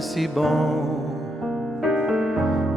c'est bon.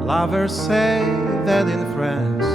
Lovers say that in France,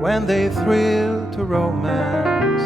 when they thrill to romance,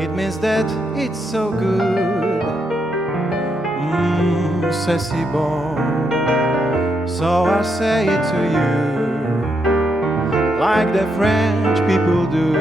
it means that it's so good. Mmm, c'est si bon. So I say it to you, like the French people do,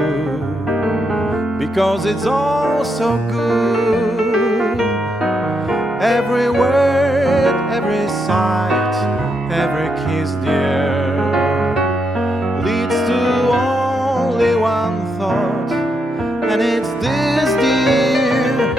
because it's all so good. Every word, every sight, every kiss, dear, leads to only one thought, and it's this, dear.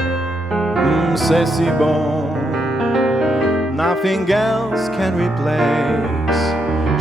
Mm, c'est si bon. Nothing else can replace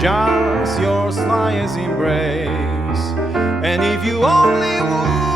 just your slyest embrace. And if you only would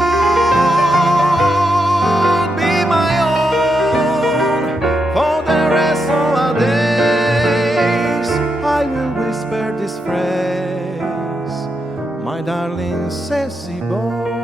my darling Ceci Boy.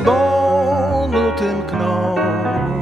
Bon, nuty mkną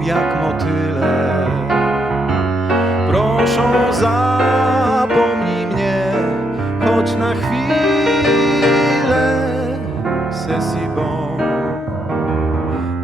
jak motyle. Proszą, zapomnij mnie, choć na chwilę. C'est si bon,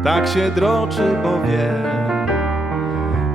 tak się droczy, bo wie,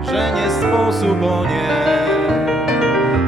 że nie sposób o nie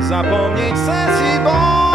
zapomnieć. C'est si bon,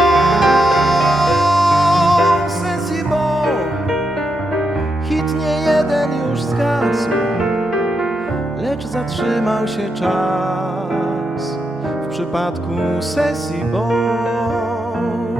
zatrzymał się czas w przypadku sesji bon,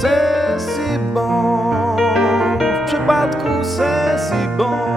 sesji bon, w przypadku sesji bon.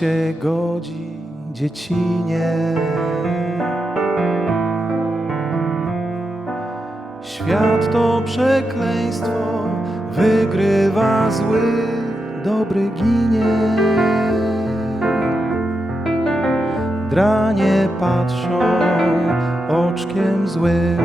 Się godzi dziecinie. Świat to przekleństwo, wygrywa zły, dobry ginie. Dranie patrzą oczkiem złym,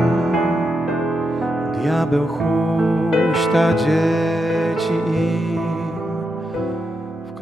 diabeł huśta dzieci.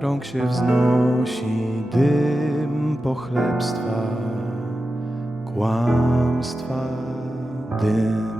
Krąg się wznosi dym pochlebstwa, kłamstwa dym.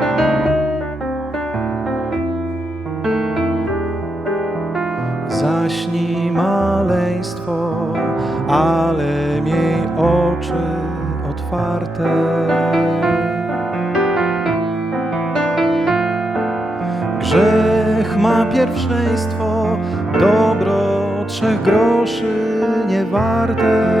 Grzech ma pierwszeństwo, dobro trzech groszy nie warte.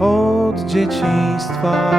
Od dzieciństwa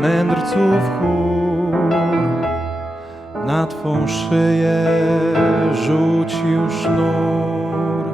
mędrców chór na twą szyję rzucił sznur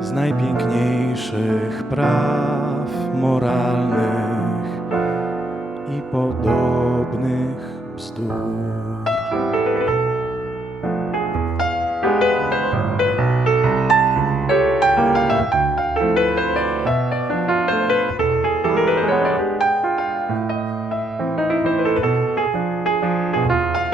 z najpiękniejszych praw moralnych i podobnych подобних бздур.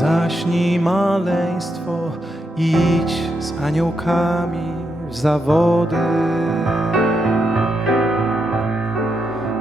Zaśnij maleństwo, idź z aniołkami w zawody.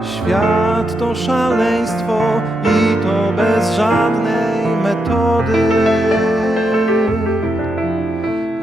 Świat to szaleństwo i to bez żadnej metody.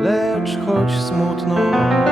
Lecz choć smutno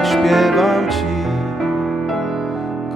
śpiewam ci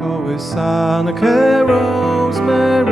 kołysankę Rosemary.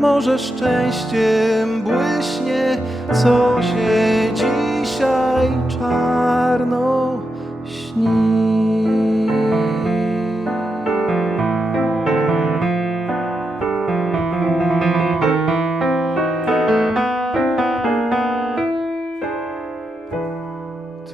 Może szczęściem błyśnie, co się dzisiaj czarno śni.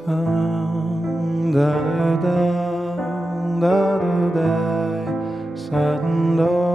Tam, da, da, da, da, da, da,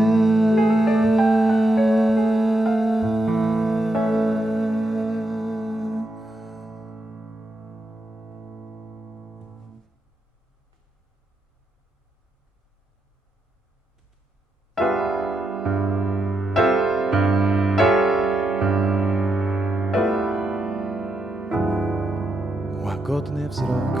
Łagodny wzrok,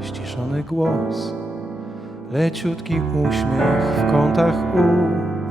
ściszony głos, leciutki uśmiech w kątach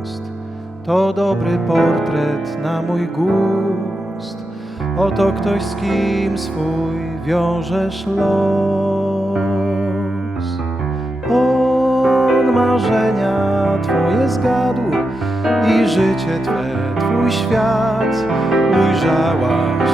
ust. To dobry portret na mój gust. Oto ktoś z kim swój wiążesz los. On marzenia twoje zgadł i życie twe, twój świat ujrzałaś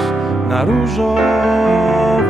na różowo.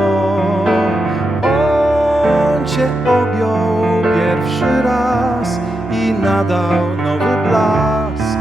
Cię objął pierwszy raz i nadał nowy blask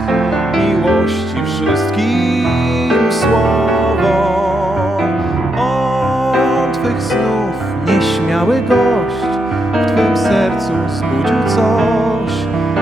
miłości wszystkim słowom. On twych snów nieśmiały gość w twym sercu zbudził coś,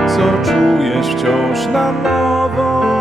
co czujesz wciąż na nowo.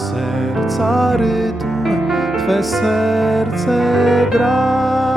Serca rytm, twe serce gra.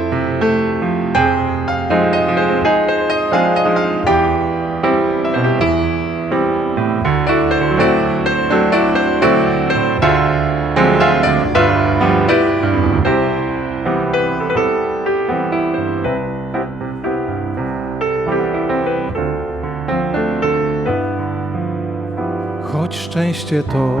To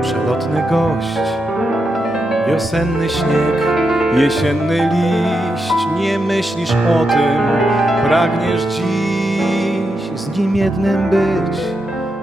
przelotny gość, wiosenny śnieg, jesienny liść, nie myślisz o tym, pragniesz dziś z nim jednym być,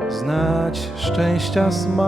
znać szczęścia smak.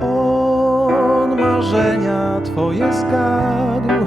On marzenia twoje zgadł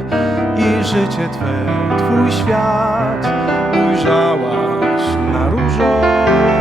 i życie twe, twój świat ujrzałaś na różowo.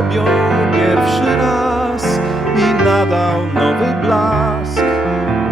objął pierwszy raz i nadał nowy blask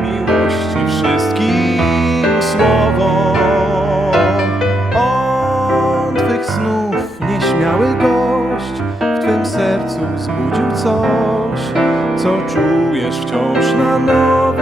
miłości wszystkim słowom. On twych snów nieśmiały gość w twym sercu zbudził coś, co czujesz wciąż na nowo.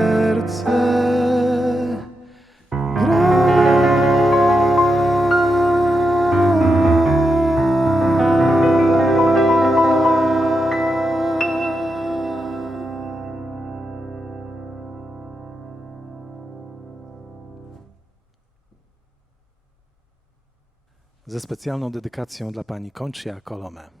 Specjalną dedykacją dla pani Conchia Colome.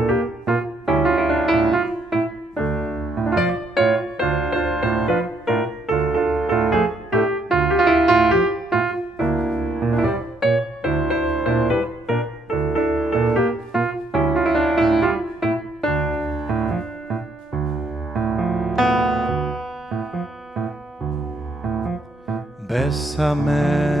Bésame,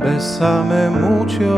bésame mucho,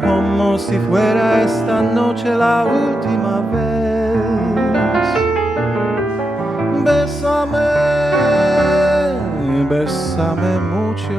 como si fuera esta noche la última vez. Bésame, bésame mucho,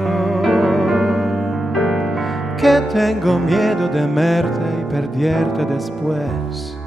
que tengo miedo de verte y perderte después.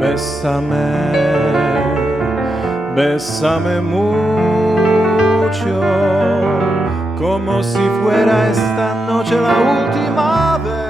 Bésame, bésame mucho, como si fuera esta noche la última vez.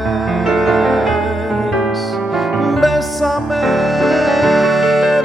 Bésame,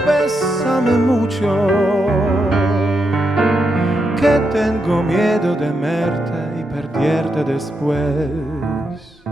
bésame mucho, que tengo miedo de verte y perderte después.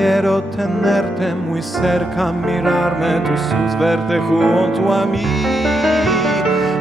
Quiero tenerte muy cerca, mirarme tus ojos, verte junto a mí.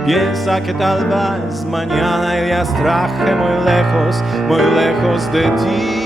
Piensa que tal vez mañana irías traje muy lejos, muy lejos de ti.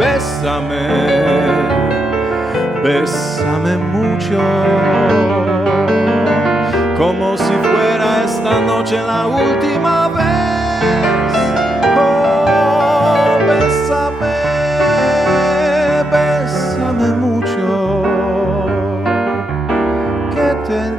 Bésame, bésame mucho, como si fuera esta noche la última vez. Oh, bésame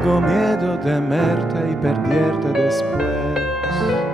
tengo miedo de verte y perderte después.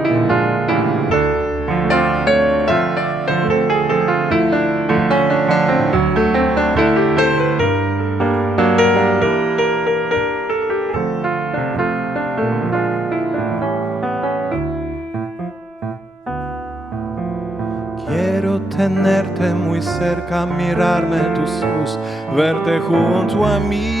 Tenerte muy cerca, mirarme tus ojos, verte junto a mí.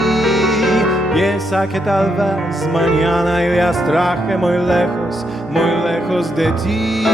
Piensa que tal vez mañana irías traje muy lejos, muy lejos de ti.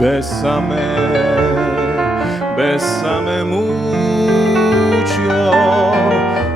Bésame, bésame mucho,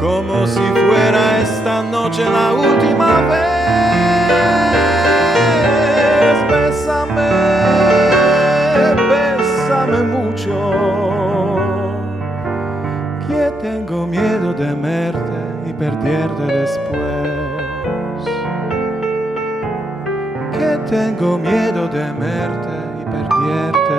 como si fuera esta noche la última vez.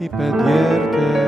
y pedirte.